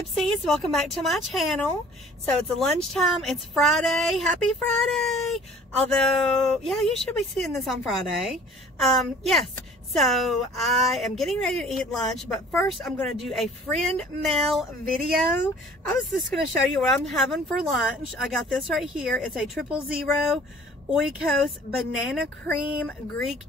Gypsies, welcome back to my channel. So it's lunchtime, it's Friday, happy Friday. Although, yeah, you should be seeing this on Friday. Um, yes, so I am getting ready to eat lunch, but first I'm gonna do a friend mail video. I was just gonna show you what I'm having for lunch. I got this right here. It's a triple zero Oikos banana cream Greek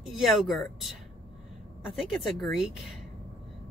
yogurt. I think it's a Greek.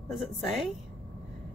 Does it say?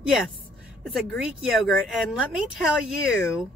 Yes, it's a Greek yogurt. And let me tell you,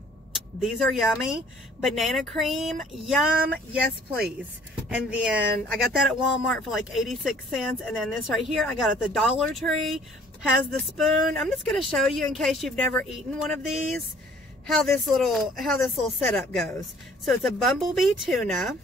these are yummy. Banana cream, yum, yes please. And then I got that at Walmart for like 86 cents. And then this right here, I got at the Dollar Tree. Has the spoon. I'm just gonna show you in case you've never eaten one of these, how this little, how this little setup goes. So it's a bumblebee tuna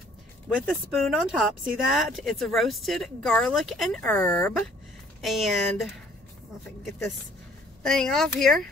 with a spoon on top. See that? It's a roasted garlic and herb. And if I can get this thing off here.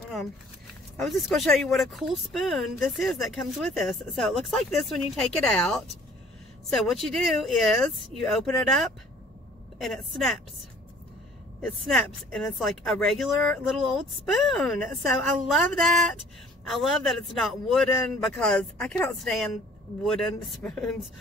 Hold on. I was just going to show you what a cool spoon this is that comes with this. So it looks like this when you take it out. So what you do is you open it up and it snaps. It snaps and it's like a regular little old spoon. So I love that. I love that it's not wooden because I cannot stand wooden spoons.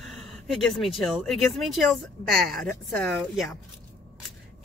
It gives me chills. It gives me chills bad. So yeah,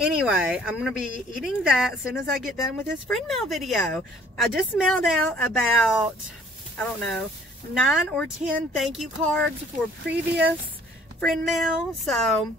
Anyway, I'm going to be eating that as soon as I get done with this friend mail video. I just mailed out about, I don't know, nine or 10 thank you cards for previous friend mail. So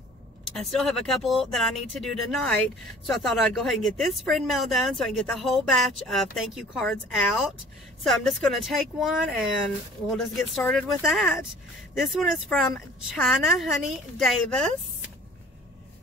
I still have a couple that I need to do tonight. So I thought I'd go ahead and get this friend mail done so I can get the whole batch of thank you cards out. So I'm just going to take one and we'll just get started with that. This one is from China Honey Davis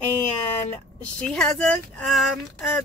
and she has a, um, a,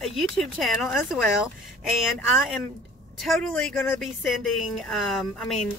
a YouTube channel as well, and I am totally going to be sending, um, I mean,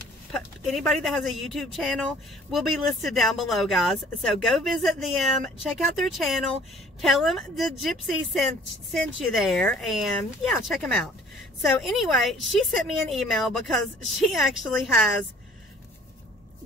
anybody that has a YouTube channel will be listed down below, guys. So go visit them, check out their channel, tell them the Gypsy sent, sent you there, and yeah, check them out. So anyway, she sent me an email because she actually has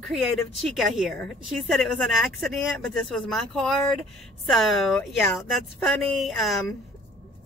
Creative Chica here. She said it was an accident, but this was my card. So yeah, that's funny. Um,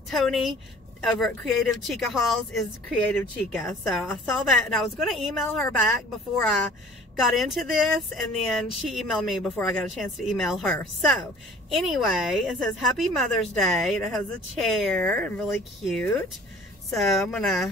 Tony over at Creative Chica Halls is Creative Chica. So I saw that and I was going to email her back before I got into this and then she emailed me before I got a chance to email her. So anyway, it says Happy Mother's Day. It has a chair and really cute. So I'm going to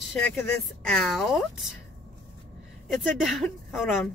check this out. It's a down, hold on.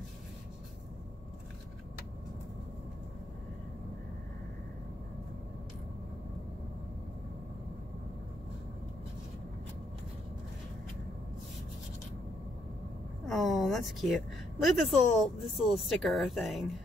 Oh, that's cute. Look at this little this little sticker thing.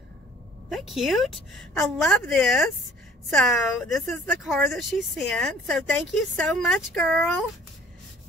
That cute? I love this. So this is the car that she sent. So thank you so much, girl.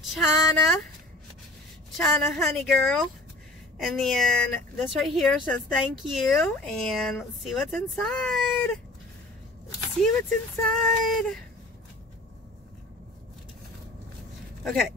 China. China honey girl. And then this right here says thank you. And let's see what's inside. Let's see what's inside. Okay.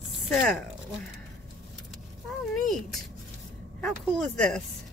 So, oh neat. How cool is this?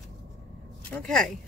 Okay.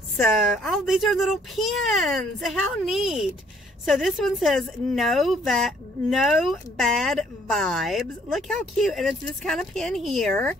So, oh, these are little pins. How neat. So this one says no no bad vibes. Look how cute. And it's this kind of pin here.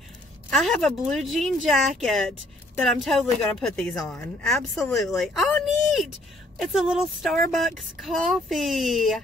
I have a blue jean jacket that I'm totally going to put these on. Absolutely. Oh, neat. It's a little Starbucks coffee.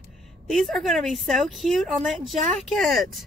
These are going to be so cute on that jacket.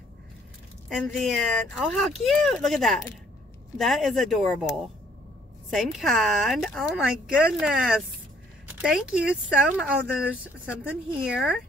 And then, oh, how cute. Look at that. That is adorable. Same kind. Oh, my goodness. Thank you so much. Oh, there's something here.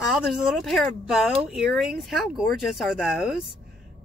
Oh, there's a little pair of bow earrings. How gorgeous are those?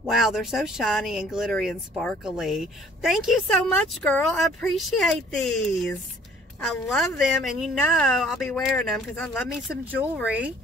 Wow, they're so shiny and glittery and sparkly. Thank you so much, girl. I appreciate these. I love them, and you know I'll be wearing them because I love me some jewelry.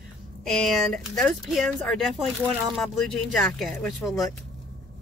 And those pins are definitely going on my blue jean jacket, which will look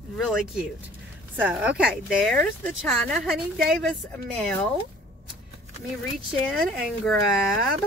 really cute. So, okay, there's the China Honey Davis mail. Me reach in and grab,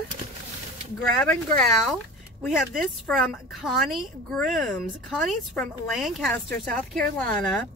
grab and growl. We have this from Connie Grooms. Connie's from Lancaster, South Carolina.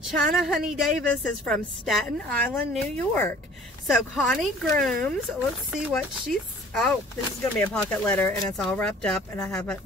China Honey Davis is from Staten Island, New York. So Connie Grooms, let's see what she's, oh, this is to be a pocket letter and it's all wrapped up and I haven't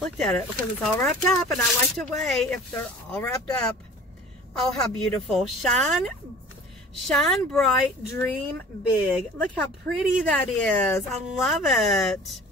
looked at it because it's all wrapped up and I like to weigh if they're all wrapped up. Oh, how beautiful. Shine, shine bright, dream big. Look how pretty that is. I love it.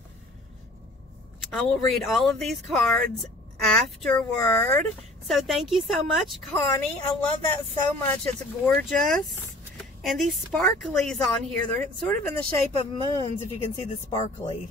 I will read all of these cards afterward. So thank you so much, Connie. I love that so much. It's gorgeous. And these sparklies on here, they're sort of in the shape of moons, if you can see the sparkly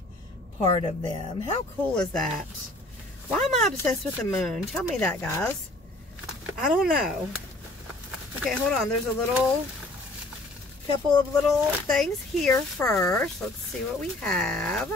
part of them. How cool is that? Why am I obsessed with the moon? Tell me that, guys. I don't know. Okay, hold on. There's a little couple of little things here first. Let's see what we have.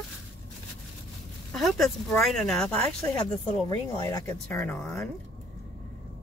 I hope that's bright enough. I actually have this little ring light I could turn on.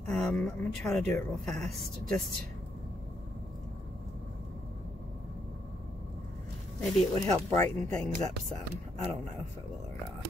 Um, I'm going to try to do it real fast. Just maybe it would help brighten things up some. I don't know if it will or not.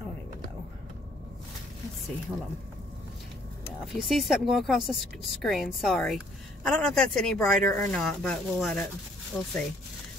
I don't even know. Let's see. Hold on. Now, if you see something going across the sc screen, sorry. I don't know if that's any brighter or not, but we'll let it. We'll see.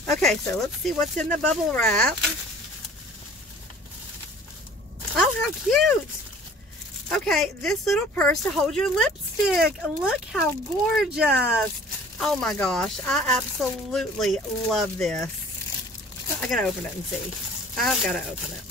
Okay, so let's see what's in the bubble wrap. Oh, how cute. Okay, this little purse to hold your lipstick. Look how gorgeous. Oh my gosh, I absolutely love this. I gotta open it and see. I've gotta open it.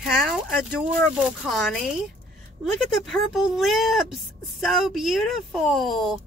How adorable, Connie. Look at the purple lips. So beautiful.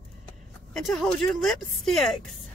And to hold your lipsticks.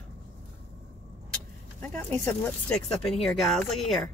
I got me some lipsticks up in here, guys. Look at here.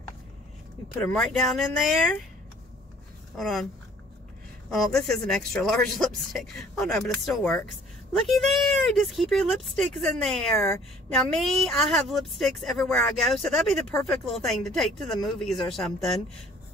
You put them right down in there. Hold on. Oh, this is an extra large lipstick. Oh no, but it still works. Looky there. Just keep your lipsticks in there. Now me, I have lipsticks everywhere I go, so that'd be the perfect little thing to take to the movies or something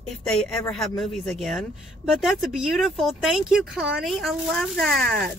if they ever have movies again. But that's a beautiful. Thank you, Connie. I love that.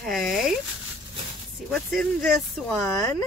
Okay. Let's see what's in this one.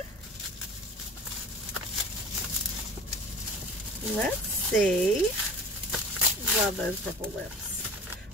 Let's see. Love those purple lips.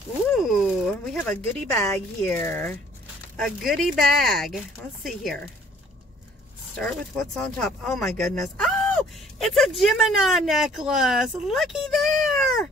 Ooh, we have a goodie bag here. A goodie bag. Let's see here. Start with what's on top. Oh my goodness. Oh, it's a Gemini necklace. Looky there.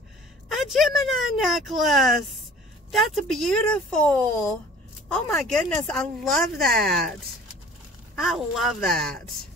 A Gemini necklace. That's beautiful. Oh my goodness. I love that. I love that.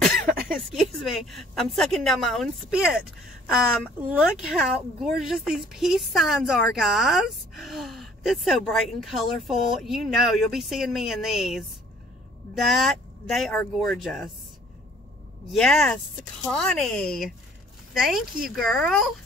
excuse me, I'm sucking down my own spit. Um, look how gorgeous these peace signs are, guys. That's so bright and colorful. You know, you'll be seeing me in these. That, they are gorgeous. Yes, Connie. Thank you, girl.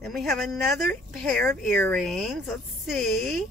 Then we have another pair of earrings. Let's see.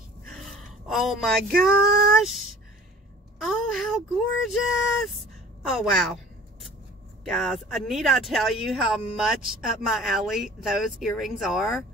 Oh my gosh. Oh, how gorgeous. Oh, wow. Guys, I need I tell you how much up my alley those earrings are?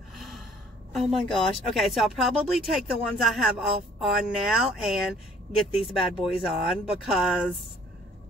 Oh my gosh. Okay, so I'll probably take the ones I have off on now and get these bad boys on because,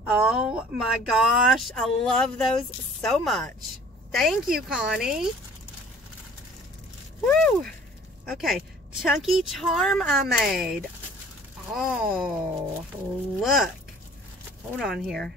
oh my gosh, I love those so much. Thank you, Connie. Woo! Okay, chunky charm I made. Oh, look. Hold on here.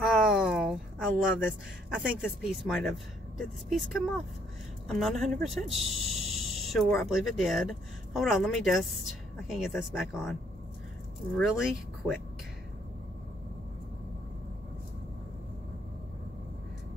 Oh, I love this. I think this piece might have, did this piece come off? I'm not 100% sure. I believe it did. Hold on, let me just, I can get this back on really quick.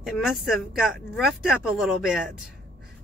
It must have got roughed up a little bit.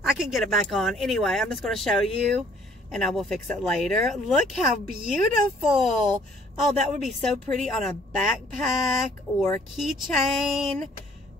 I can get it back on. Anyway, I'm just going to show you and I will fix it later. Look how beautiful. Oh, that would be so pretty on a backpack or keychain.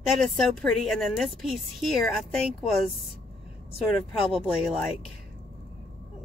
That is so pretty. And then this piece here, I think was sort of probably like,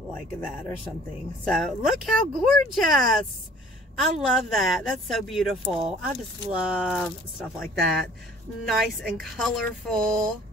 like that or something. So look how gorgeous. I love that. That's so beautiful. I just love stuff like that. Nice and colorful.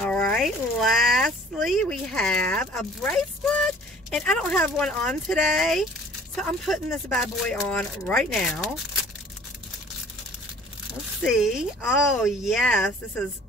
All right, lastly, we have a bracelet, and I don't have one on today, so I'm putting this bad boy on right now. Let's see. Oh, yes, this is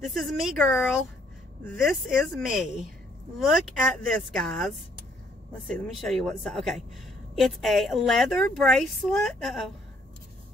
This is me, girl. This is me. Look at this, guys. Let's see. Let me show you what's... Okay. It's a leather bracelet. Uh-oh.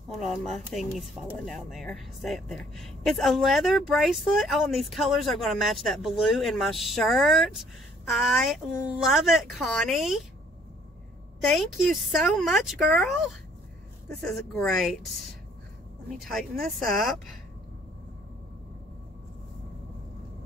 Hold on. My thingy's falling down there. Stay up there. It's a leather bracelet. Oh, and these colors are going to match that blue in my shirt. I love it, Connie. Thank you so much, girl. This is great. Let me tighten this up.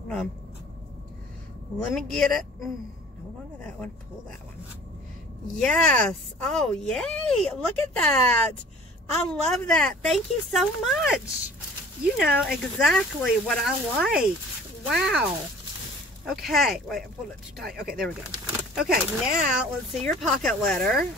Hold on. Let me get it. Mm, hold on to that one. Pull that one. Yes. Oh, yay. Look at that. I love that. Thank you so much. You know exactly what I like. Wow. Okay. Wait, I pulled it too tight. Okay, there we go. Okay, now let's see your pocket letter.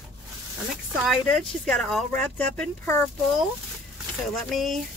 I'm excited. She's got it all wrapped up in purple. So let me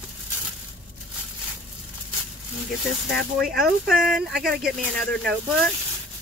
let me get this bad boy open. I got to get me another notebook.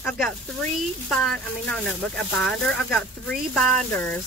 I've got three bind, I mean, not a notebook, a binder. I've got three binders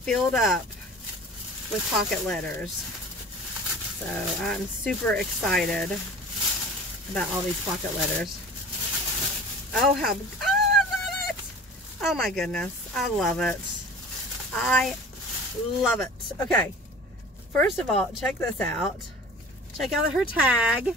filled up with pocket letters. So I'm super excited about all these pocket letters. Oh, how, oh, I love it. Oh my goodness. I love it. I love it. Okay. First of all, check this out. Check out her tag.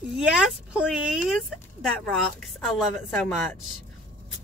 Yes, please. That rocks. I love it so much.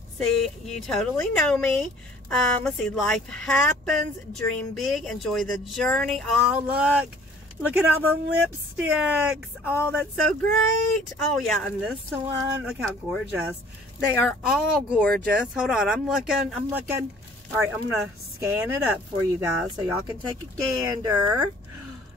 See, you totally know me. Um, let's see. Life happens. Dream big. Enjoy the journey. Oh, look. Look at all the lipsticks. Oh, that's so great. Oh, yeah. And this one, look how gorgeous. They are all gorgeous. Hold on. I'm looking. I'm looking. All right. I'm going to scan it up for you guys so y'all can take a gander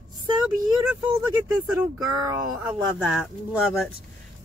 so beautiful. Look at this little girl. I love that. Love it.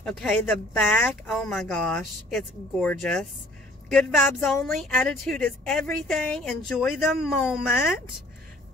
Okay, the back. Oh my gosh. It's gorgeous. Good vibes only. Attitude is everything. Enjoy the moment.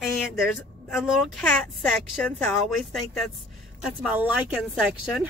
And there's a little cat section. So I always think that's that's my liking section.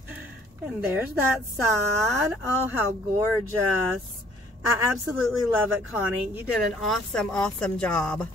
and there's that side. Oh, how gorgeous. I absolutely love it, Connie. You did an awesome, awesome job.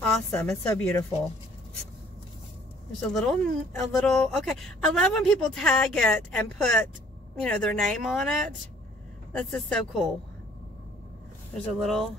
Awesome. It's so beautiful. There's a little, a little, okay. I love when people tag it and put, you know, their name on it. That's just so cool. There's a little,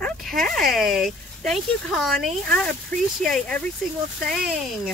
okay. Thank you, Connie. I appreciate every single thing.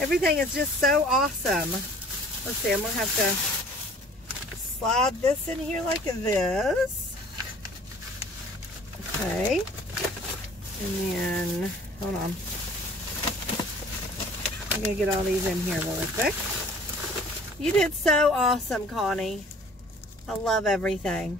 Everything is just so awesome. Let's see, I'm gonna have to slide this in here like this. Okay. And then, hold on. I'm going to get all these in here really quick. You did so awesome, Connie. I love everything.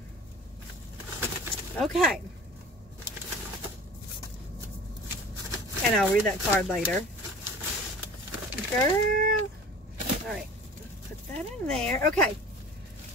Okay. And I'll read that card later. Girl. All right. Put that in there. Okay.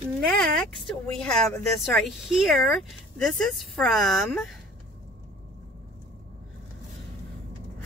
Next, we have this right here. This is from...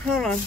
Hold on.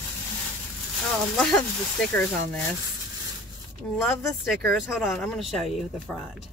Oh, love the stickers on this. Love the stickers. Hold on, I'm going to show you the front.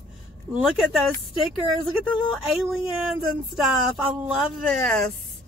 Look at those stickers. Look at the little aliens and stuff. I love this.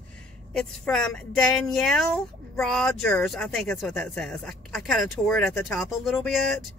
It's from Danielle Rogers. I think that's what that says. I, I kind of tore it at the top a little bit.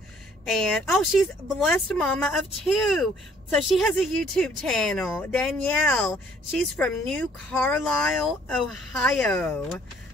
And, oh, she's Blessed Mama of Two. So she has a YouTube channel. Danielle. She's from New Carlisle, Ohio.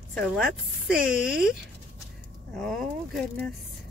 So let's see. Oh, goodness.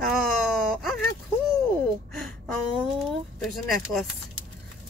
Oh, oh, how cool. Oh, there's a necklace.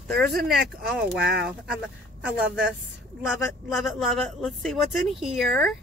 There's a neck. Oh, wow. I, I love this. Love it, love it, love it. Let's see what's in here.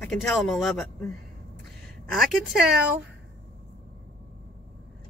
I can tell them I love it. I can tell.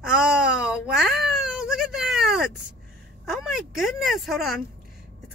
Oh, wow. Look at that. Oh, my goodness. Hold on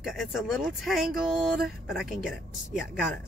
got, it's a little tangled, but I can get it. Yeah, got it.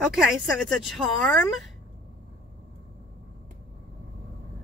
Okay, so it's a charm.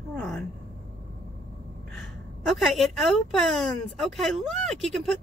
Hold on. Okay, it opens. Okay, look, you can put,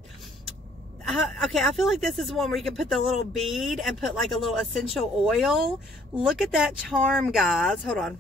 uh, okay, I feel like this is one where you can put the little bead and put like a little essential oil. Look at that charm, guys. Hold on.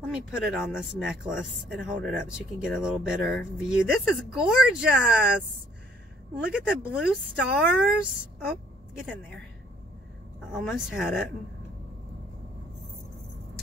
Let me put it on this necklace and hold it up so you can get a little better view. This is gorgeous. Look at the blue stars. Oh, get in there. I almost had it.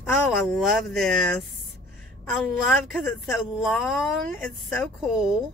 Oh, I love this. I love because it's so long. It's so cool.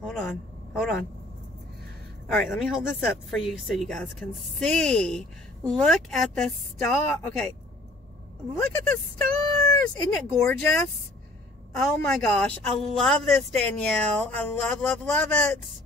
Hold on. Hold on. All right, let me hold this up for you so you guys can see. Look at the star. Okay. Look at the stars. Isn't it gorgeous? Oh my gosh. I love this, Danielle. I love, love, love it.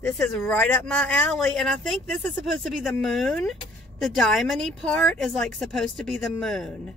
This is right up my alley. And I think this is supposed to be the moon. The diamondy part is like supposed to be the moon.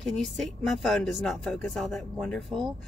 Can you see? My phone does not focus all that wonderful.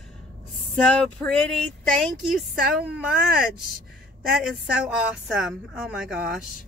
So pretty. Thank you so much. That is so awesome. Oh my gosh.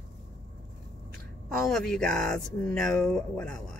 All of you guys know what I like.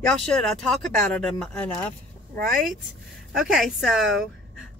Y'all should. I talk about it enough, right? Okay, so,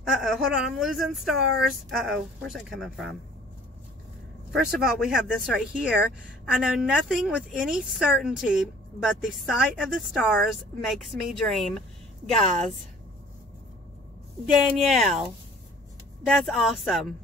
uh-oh, hold on. I'm losing stars. Uh-oh, where's that coming from? First of all, we have this right here. I know nothing with any certainty, but the sight of the stars makes me dream. Guys, Danielle, that's awesome.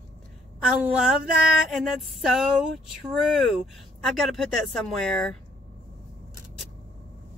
I love that, and that's so true. I've got to put that somewhere.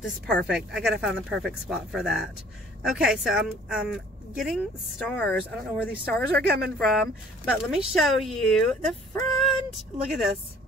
Just perfect. I got to find the perfect spot for that. Okay, so I'm, I'm getting stars. I don't know where these stars are coming from, but let me show you the front. Look at this.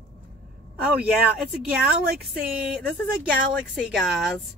Oh, yeah, it's a galaxy. This is a galaxy, guys.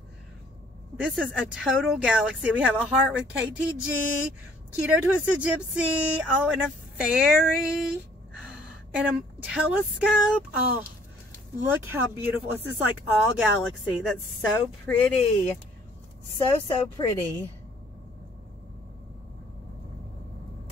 This is a total galaxy. We have a heart with KTG, Keto Twisted Gypsy, oh, and a fairy, and a telescope. Oh, look how beautiful. This is like all galaxy. That's so pretty. So, so pretty.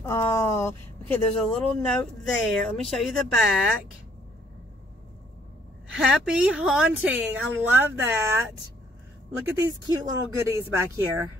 Oh, okay, there's a little note there. Let me show you the back. Happy haunting. I love that. Look at these cute little goodies back here.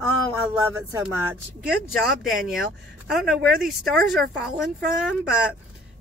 Oh, I love it so much. Good job, Danielle. I don't know where these stars are falling from, but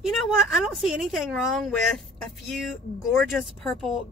you know what? I don't see anything wrong with a few gorgeous purple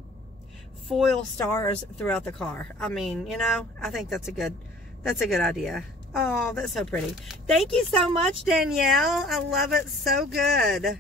foil stars throughout the car. I mean, you know, I think that's a good, that's a good idea. Oh, that's so pretty. Thank you so much, Danielle. I love it so good.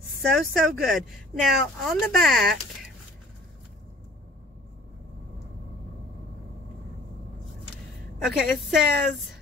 So, so good. Now, on the back, Okay, it says,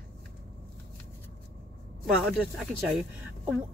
well, just I can show you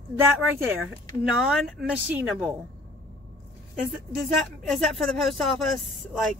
that right there, non-machinable. Is does that is that for the post office? Like,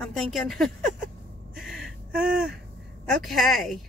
I'm thinking. uh, okay.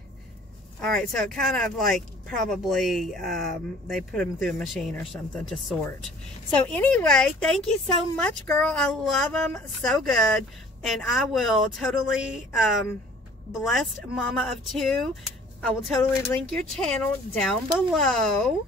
All right, so kind of like probably um, they put them through a machine or something to sort. So anyway, thank you so much, girl. I love them so good, and I will totally. Um, Blessed Mama of Two. I will totally link your channel down below.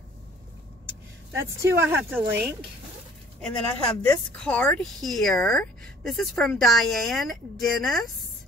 That's two I have to link. And then I have this card here. This is from Diane Dennis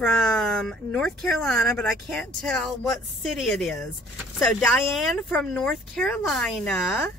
from North Carolina, but I can't tell what city it is. So Diane from North Carolina.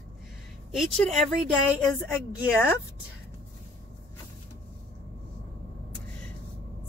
Each and every day is a gift.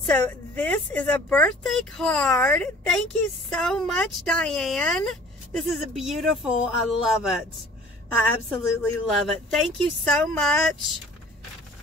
So this is a birthday card. Thank you so much, Diane. This is beautiful. I love it. I absolutely love it. Thank you so much.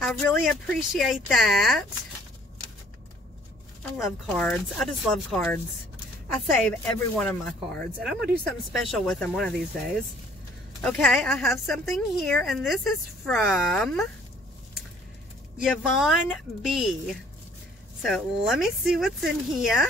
I really appreciate that. I love cards. I just love cards. I save every one of my cards. And I'm going to do something special with them one of these days. Okay, I have something here. And this is from Yvonne B. So let me see what's in here.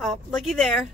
Oh, looky there.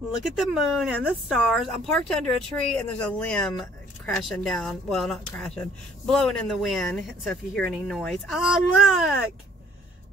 Look at the moon and the stars. I'm parked under a tree and there's a limb crashing down. Well, not crashing, blowing in the wind. So if you hear any noise. Oh, look.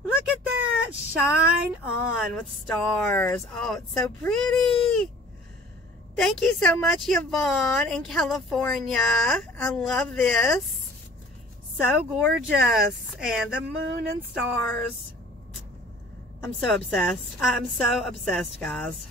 Look at that. Shine on with stars. Oh, it's so pretty. Thank you so much, Yvonne in California. I love this so gorgeous. And the moon and stars. I'm so obsessed. I'm so obsessed, guys.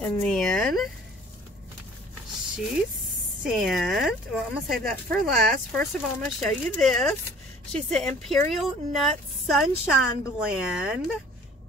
And then she sent, well, I'm going to save that for last. First of all, I'm going to show you this. She said Imperial Nut Sunshine Blend.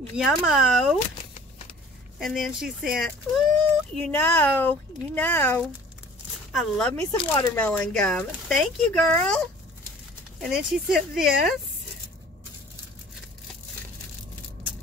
Yummo. And then she sent, ooh, you know, you know, I love me some watermelon gum. Thank you, girl. And then she sent this.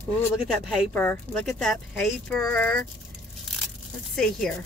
Ooh, look at that paper. Look at that paper. Let's see here.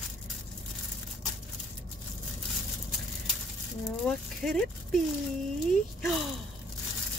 What could it be?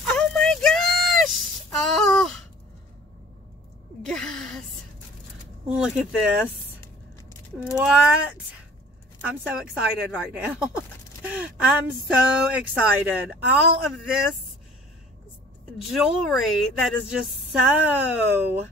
Oh my gosh! Oh, guys, look at this. What? I'm so excited right now. I'm so excited. All of this jewelry that is just so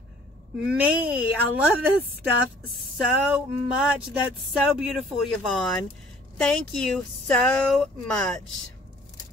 me. I love this stuff so much. That's so beautiful, Yvonne. Thank you so much.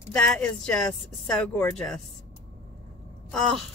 That is just so gorgeous. Oh,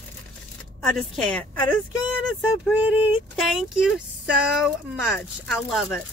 I just can't. I just can't. It's so pretty. Thank you so much. I love it.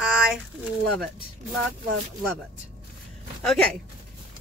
I love it. Love, love, love it. Okay.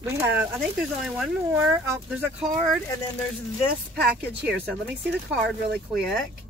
We have, I think there's only one more. Oh, there's a card and then there's this package here. So let me see the card really quick.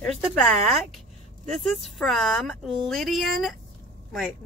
There's the back. This is from Lydian, wait,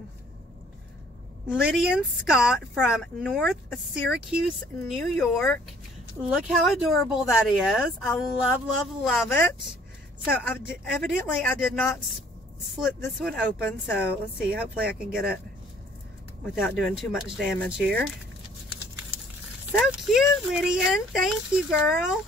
Lydian Scott from North Syracuse, New York. Look how adorable that is. I love, love, love it. So I've, evidently I did not slit this one open. So let's see. Hopefully I can get it without doing too much damage here. So cute, Lydian. Thank you, girl.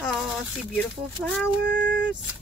Oh, see beautiful flowers.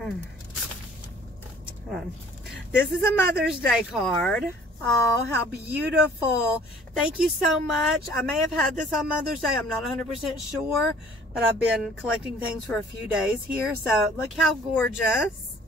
Hmm. Hold on. This is a Mother's Day card. Oh, how beautiful. Thank you so much. I may have had this on Mother's Day. I'm not 100% sure, but I've been collecting things for a few days here. So look how gorgeous.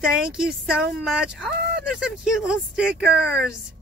Thank you so much. Oh, there's some cute little stickers.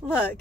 Look.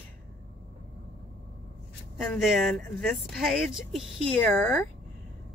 And then this page here.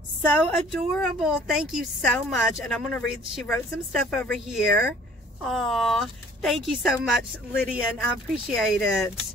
So adorable. Thank you so much. And I'm going to read, she wrote some stuff over here. Aw, thank you so much, Lydian. I appreciate it.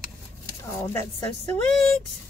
Oh, that's so sweet.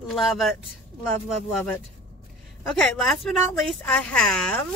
Love it. Love, love, love it. Okay, last but not least, I have,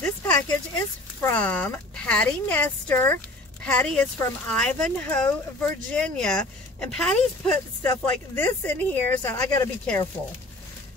this package is from Patty Nestor. Patty is from Ivanhoe, Virginia. And Patty's put stuff like this in here, so I got to be careful.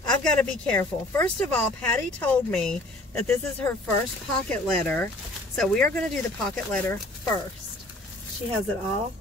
I've got to be careful. First of all, Patty told me that this is her first pocket letter so we are going to do the pocket letter first. She has it all,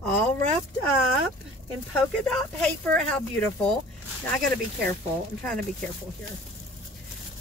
all wrapped up in polka dot paper. How beautiful. Now I got to be careful. I'm trying to be careful here.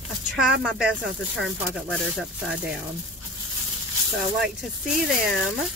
I've tried my best not to turn pocket letters upside down. So I like to see them.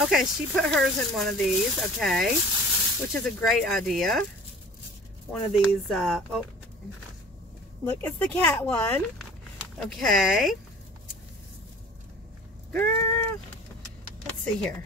Okay, she put hers in one of these, okay, which is a great idea. One of these, uh, oh, look, it's the cat one. Okay. Girl. Let's see here.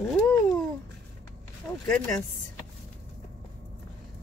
Ooh. Oh, goodness.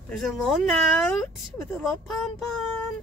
There's a little note with a little pom-pom.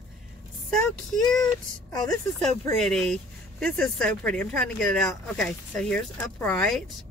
So cute. Oh, this is so pretty. This is so pretty. I'm trying to get it out. Okay, so here's upright.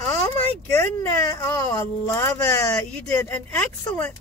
Oh my goodness. Oh, I love it. You did an excellent.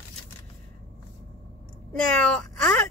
Now, I,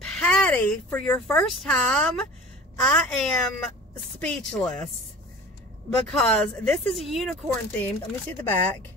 Patty, for your first time, I am speechless because this is unicorn themed. Let me see the back.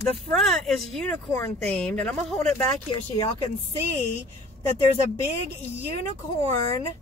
The front is unicorn themed and I'm gonna hold it back here so y'all can see that there's a big unicorn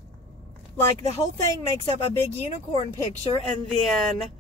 like the whole thing makes up a big unicorn picture and then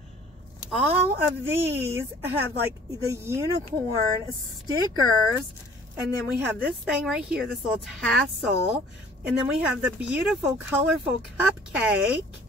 all of these have like the unicorn stickers and then we have this thing right here this little tassel and then we have the beautiful, colorful cupcake.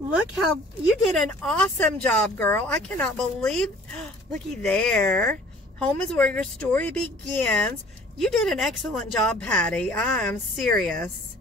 Look how, you did an awesome job, girl. I cannot believe, looky there. Home is where your story begins. You did an excellent job, Patty. I am serious.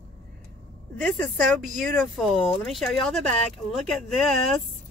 This is so beautiful. Let me show y'all the back. Look at this.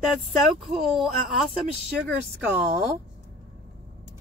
That's so cool. An awesome sugar skull.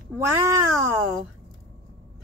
Wow.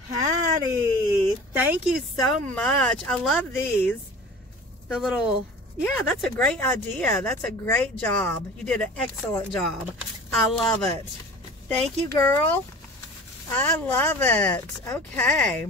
Patty, thank you so much. I love these. The little, yeah, that's a great idea. That's a great job. You did an excellent job. I love it. Thank you, girl. I love it. Okay.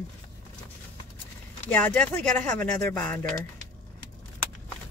Yeah, I definitely got to have another binder.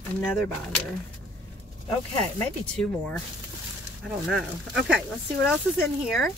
Another binder. Okay, maybe two more. I don't know. Okay, let's see what else is in here.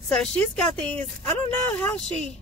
So she's got these, I don't know how she,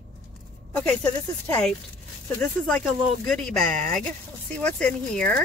okay, so this is taped. So this is like a little goodie bag. Let's see what's in here.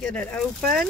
Get it open.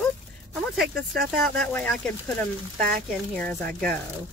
Oop. I'm going to take the stuff out. That way I can put them back in here as I go.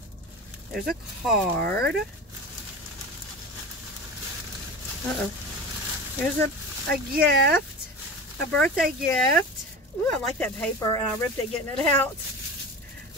There's a card. Uh-oh. Here's a, a gift. A birthday gift. Ooh, I like that paper, and I ripped it getting it out.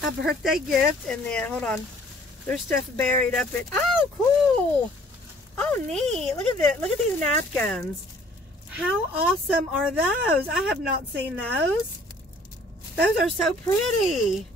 A birthday gift, and then, hold on. There's stuff buried up in, oh, cool. Oh, neat. Look at this. Look at these napkins. How awesome are those? I have not seen those. Those are so pretty.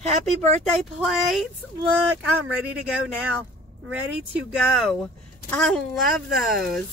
Happy birthday plates. Look, I'm ready to go now. Ready to go. I love those.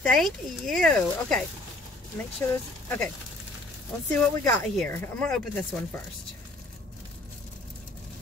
Thank you. Okay, make sure there's, okay. Let's see what we got here. I'm to open this one first.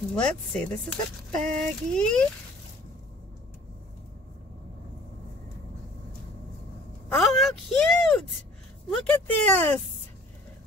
Let's see. This is a baggie. Oh, how cute. Look at this.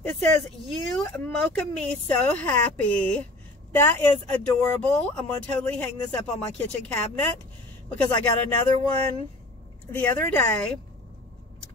It says, you mocha me so happy. That is adorable. I'm going to totally hang this up on my kitchen cabinet because I got another one the other day,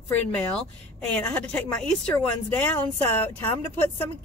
friend mail, and I had to take my Easter ones down. So time to put some,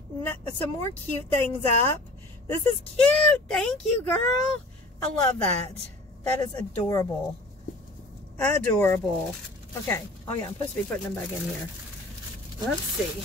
some more cute things up. This is cute. Thank you, girl. I love that. That is adorable. Adorable. Okay. Oh, yeah, I'm supposed to be putting them back in here. Let's see.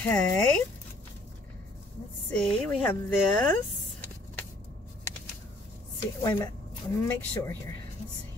Okay. Let's see. We have this. Let's see. Wait a minute. Let me make sure here. Let's see.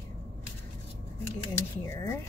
Let me get in here.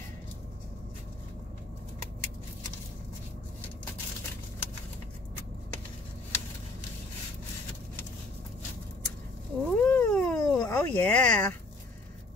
Ooh, oh yeah.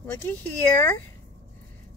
Looky here.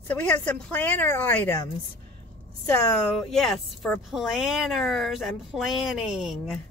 So we have some planner items. So yes, for planners and planning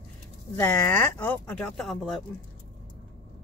that, oh, I dropped the envelope.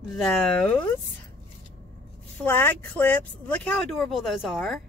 Those flag clips. Look how adorable those are.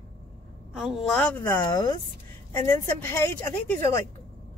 I love those. And then some page, I think these are like,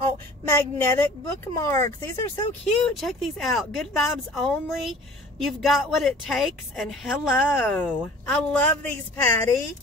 oh, magnetic bookmarks. These are so cute. Check these out. Good vibes only. You've got what it takes, and hello. I love these, Patty.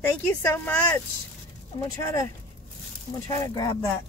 Thank you so much. I'm gonna try to, I'm gonna try to grab that.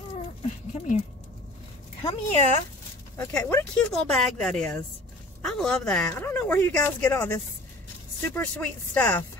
Mm, come here. Come here. Okay, what a cute little bag that is. I love that. I don't know where you guys get all this super sweet stuff.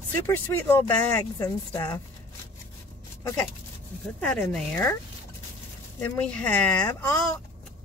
Super sweet little bags and stuff. Okay, put that in there. Then we have, oh,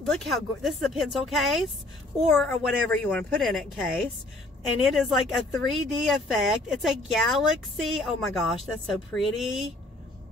look how this is a pencil case or a whatever you want to put in it case and it is like a 3d effect. It's a galaxy. Oh my gosh that's so pretty.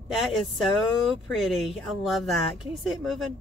That is so pretty. I love that. Can you see it moving?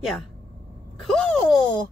Yeah. Cool.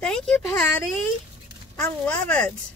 Thank you patty. I love it.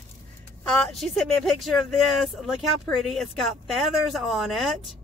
Uh, she sent me a picture of this. Look how pretty. It's got feathers on it.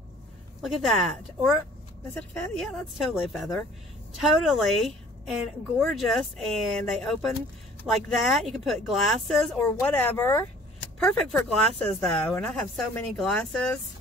Look at that. Or is it a feather? Yeah that's totally a feather. Totally. And gorgeous. And they open like that. You can put glasses or whatever. Perfect for glasses though and I have so many glasses.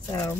So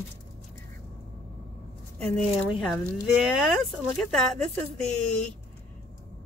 and then we have this. Look at that. This is the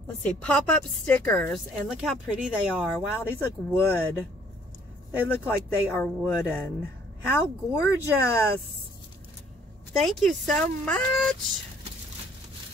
let's see pop-up stickers. And look how pretty they are. Wow these look wood. They look like they are wooden. How gorgeous. Thank you so much.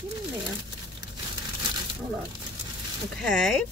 Get in there. Hold on. Okay.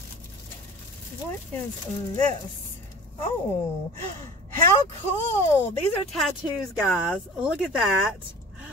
What is this? Oh, how cool. These are tattoos, guys. Look at that.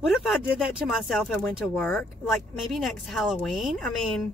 What if I did that to myself and went to work? Like maybe next Halloween? I mean,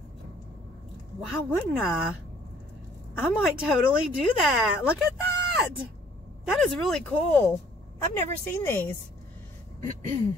why wouldn't I? I might totally do that. Look at that. That is really cool. I've never seen these.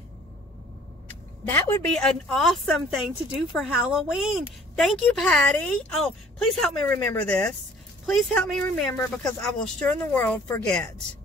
That would be an awesome thing to do for Halloween. Thank you, Patty. Oh, please help me remember this. Please help me remember because I will sure in the world forget.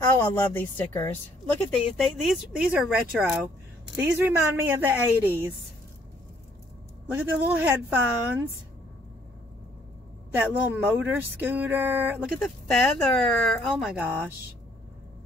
Oh, I love these stickers. Look at these. They, these these are retro. These remind me of the 80s. Look at the little headphones. that little motor scooter. Look at the feather. Oh my gosh.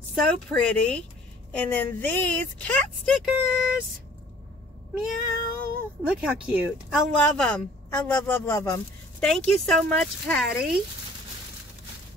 So pretty. And then these cat stickers. Meow. Look how cute. I love them. I love, love, love them. Thank you so much, Patty.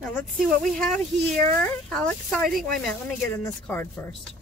Now let's see what we have here. How exciting. Wait a minute. Let me get in this card first.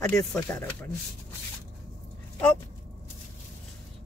I did split that open. Oh.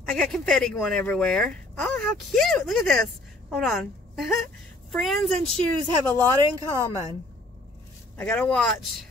I got confetti going everywhere. Oh, how cute. Look at this. Hold on. Friends and shoes have a lot in common. I gotta watch.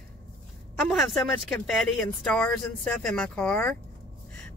I'm gonna have so much confetti and stars and stuff in my car.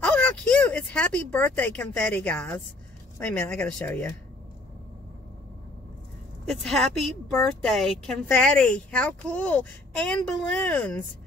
Oh, how cute. It's happy birthday confetti, guys. Wait a minute, I gotta show you. It's happy birthday confetti. How cool. And balloons.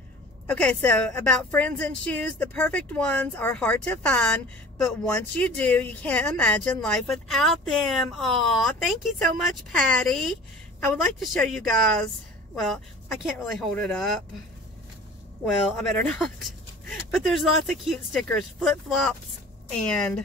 Okay, so about friends and shoes, the perfect ones are hard to find, but once you do, you can't imagine life without them. Aw, thank you so much, Patty. I would like to show you guys, well, I can't really hold it up. Well, I better not. But there's lots of cute stickers, flip-flops, and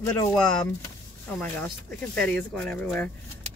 little, um, oh my gosh, the confetti is going everywhere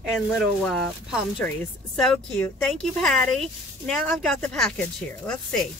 and little uh, palm trees. So cute. Thank you, Patty. Now I've got the package here. Let's see.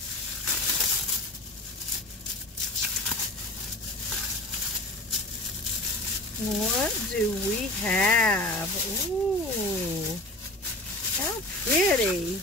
What do we have? Ooh, how pretty.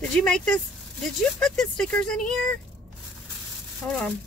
Did you make this? Did you put the stickers in here? Hold on.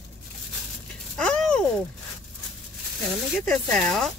Oh, let me get this out.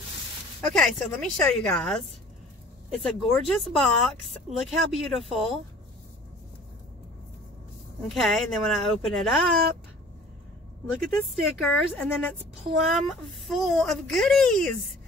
Okay, so let me show you guys. It's a gorgeous box. Look how beautiful. Okay, and then when I open it up, look at the stickers, and then it's plumb full of goodies.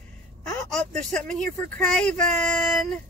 Oh, oh there's something in here for Craven.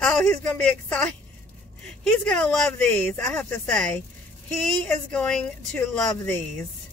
Oh, he's going to be excited. He's going to love these, I have to say. He is going to love these.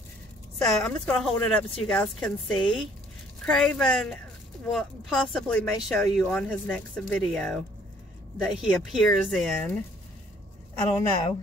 So I'm just going to hold it up so you guys can see. Craven will possibly may show you on his next video that he appears in. I don't know.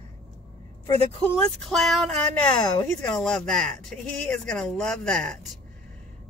For the coolest clown I know. He's going to love that. He is going to love that.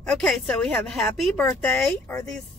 Okay, so we have happy birthday. Are these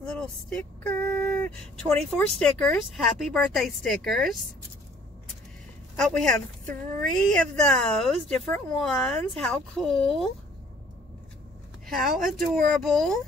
little stickers? 24 stickers. Happy birthday stickers. Oh, we have three of those, different ones. How cool. How adorable.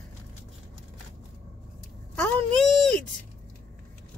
Oh, neat.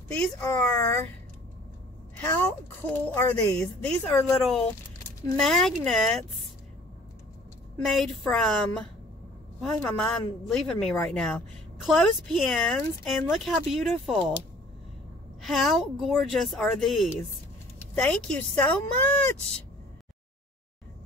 These are, how cool are these? These are little magnets made from, why is my mind leaving me right now? Clothespins, and look how beautiful. How gorgeous are these? Thank you so much.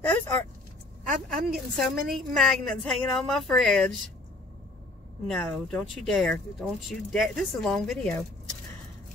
Those are, I'm, I'm getting so many magnets hanging on my fridge. No, don't you dare. Don't you dare. This is a long video.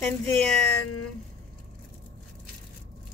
And then,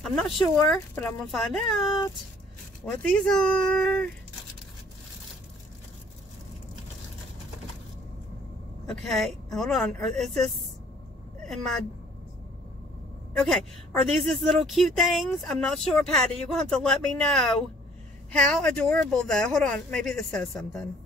I'm not sure, but I'm going to find out what these are. Okay, hold on. Is this in my Okay, are these these little cute things? I'm not sure, Patty. You're going to have to let me know. How adorable, though. Hold on. Maybe this says something.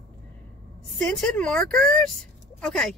Scented markers? Okay.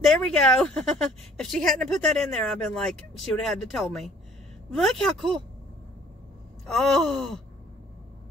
There we go. if she hadn't put that in there, I've been like, she would have had to tell me. Look how cool. Oh,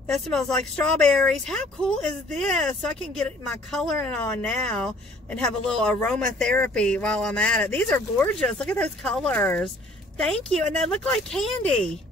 that smells like strawberries. How cool is this? So I can get my coloring on now and have a little aromatherapy while I'm at it. These are gorgeous. Look at those colors. Thank you. And they look like candy.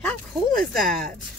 How cool is that?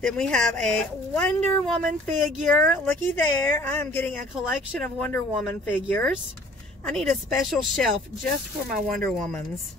Then we have a Wonder Woman figure. Looky there. I am getting a collection of Wonder Woman figures. I need a special shelf just for my Wonder Womans.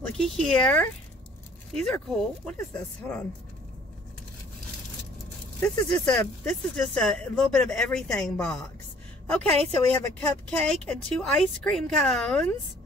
Looky here. These are cool. What is this? Hold on. This is just a this is just a little bit of everything box. Okay, so we have a cupcake and two ice cream cones.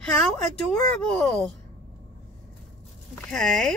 How adorable. Okay.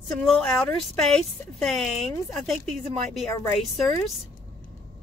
Some little outer space things. I think these might be erasers.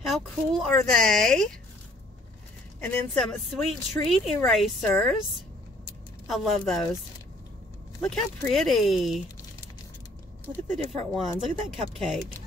How cool are they? And then some sweet treat erasers. I love those. Look how pretty. Look at the different ones. Look at that cupcake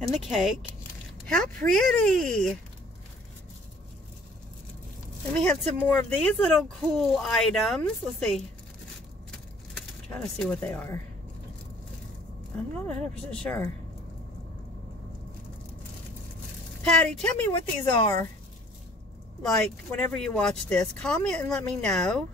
and the cake. How pretty. Then we have some more of these little cool items. Let's see. I'm trying to see what they are. I'm not 100% sure. Patty, tell me what these are. Like, whenever you watch this, comment and let me know,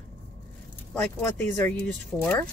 like, what these are used for.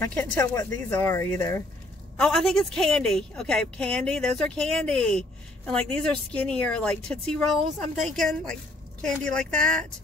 I can't tell what these are either. Oh, I think it's candy. Okay, candy. Those are candy. And, like, these are skinnier, like, Tootsie Rolls, I'm thinking. Like, candy like that.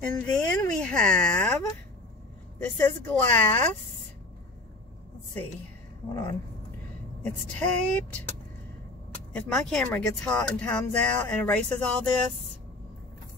And then we have, this is glass. Let's see. Hold on. It's taped. If my camera gets hot and times out and erases all this,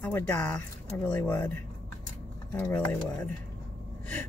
I would die. I really would. I really would.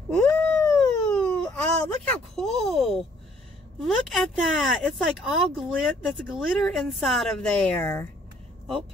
Woo! Oh, look how cool. Look at that. It's like all glit. That's glitter inside of there. Oh,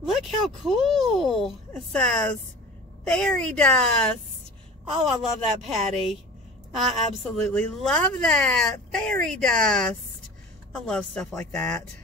look how cool. It says fairy dust. Oh, I love that, Patty. I absolutely love that. Fairy dust. I love stuff like that.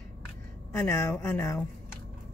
I know, I know.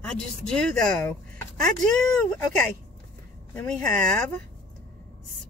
I just do, though. I do. Okay. Then we have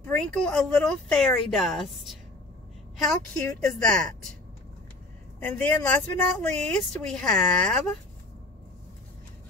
sprinkle a little fairy dust. How cute is that? And then last but not least, we have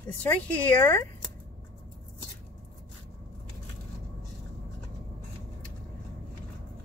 this right here.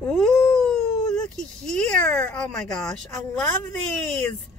Ooh, looky here. Oh my gosh, I love these.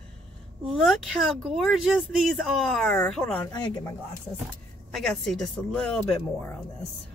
Look how gorgeous these are. Hold on, I gotta get my glasses. I gotta see just a little bit more on this.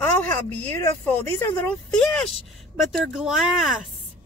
Oh, how beautiful. These are little fish, but they're glass.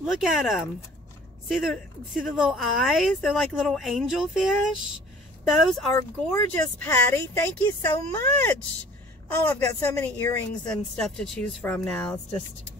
Look at them. See the, see the little eyes? They're like little angel fish. Those are gorgeous, Patty. Thank you so much. Oh, I've got so many earrings and stuff to choose from now. It's just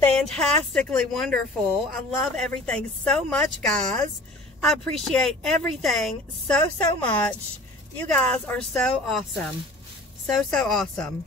fantastically wonderful. I love everything so much, guys. I appreciate everything so, so much. You guys are so awesome. So, so awesome.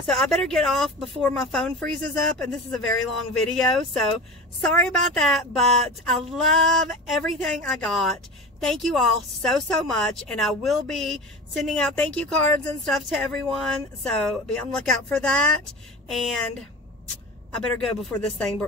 So I better get off before my phone freezes up and this is a very long video. So sorry about that, but I love everything I got. Thank you all so, so much. And I will be sending out thank you cards and stuff to everyone. So be on the lookout for that. And I better go before this thing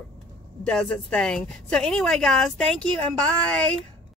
does its thing. So anyway, guys, thank you and bye.